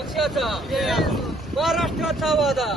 पक्षाचा. महाराष्ट्राचा वादा.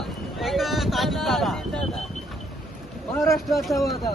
महाराष्ट्राचा वादा.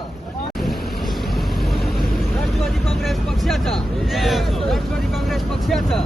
राष्ट्रवादी काँग्रेस पक्षाचा. राष्ट्रवादी काँग्रेस पक्षाचा.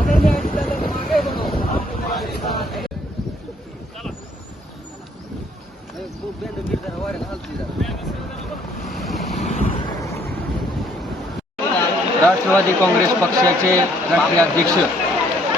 आदरणीय अजितदादा मागे बनव राष्ट्रवादी काँग्रेस पक्षाचे राष्ट्रीय अध्यक्ष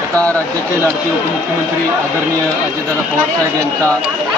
आता राज्याचे लाडके उपमुख्यमंत्री आदरणीय अजितदादा पवारसाहेब यांचा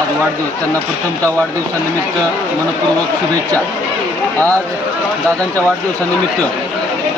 आज वाढदिवस त्यांना प्रथमता वाढदिवसानिमित्त मनपूर्वक शुभेच्छा. आज दादांच्या वाढदिवसानिमित्त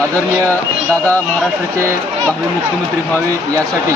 आदरणीय दादा महाराष्ट्राचे भावी मुख्यमंत्री व्हावे यासाठी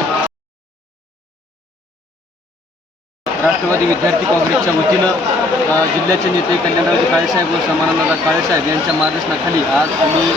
राष्ट्रवादी विद्यार्थी काँग्रेसच्या वतीनं जिल्ह्याचे नेते कल्याणरावजी काळेसाहेब व समानंदादा काळेसाहेब यांच्या मार्गदर्शनाखाली आज आम्ही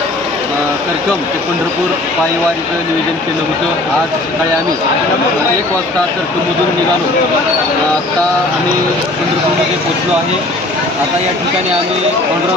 अ, ते पंढरपूर पायीवारीचं निवेदन केलं होतं. आज सकाळी आम्ही एक वाजता करकममधून निघालो. आता आम्ही पंढरपूरमध्ये पोचलो आहे. आता या ठिकाणी आम्ही पंढर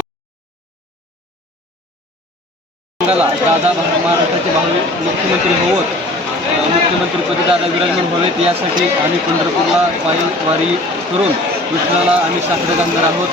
दादा महाराष्ट्राचे भावी मुख्यमंत्री होवत मुख्यमंत्रीपदी दादा विराजमान व्हावेत यासाठी आम्ही पंढरपूरला पायीवारी करून कृष्णाला आम्ही साखरे घालणार आहोत.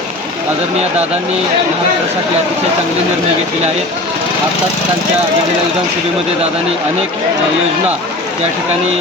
आदरणीय दादांनी महाराष्ट्रासाठी अतिशय चांगले निर्णय घेतलेले आहेत. आत्ताच त्यांच्या झालेल्या विधानसभेमध्ये दादांनी अनेक योजना त्या ठिकाणी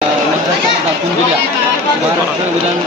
दाखवून दिल्या. महाराष्ट्र विधान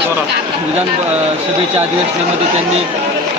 विधानसभेच्या अधिवेशनामध्ये त्यांनी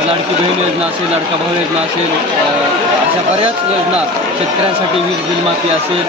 लाडकी बहीण योजना असेल लाडका भाऊ योजना असेल अशा बऱ्याच योजना शेतकऱ्यांसाठी वीज बिलमाफी असेल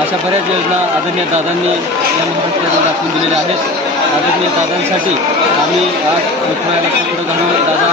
अशा बऱ्याच योजना आदरणीय दादांनी या महाराष्ट्राला दाखवून दिलेल्या आहेत. आदरणीय दादांसाठी आम्ही आज मुख्यालयाला पत्र घालून दादा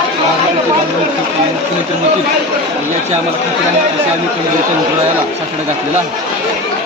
मुख्यमंत्री होतील याची आम्हाला खात्री आहे असे आम्ही पंढरीच्या विठुरायाला साकडं घातलेलं आहे.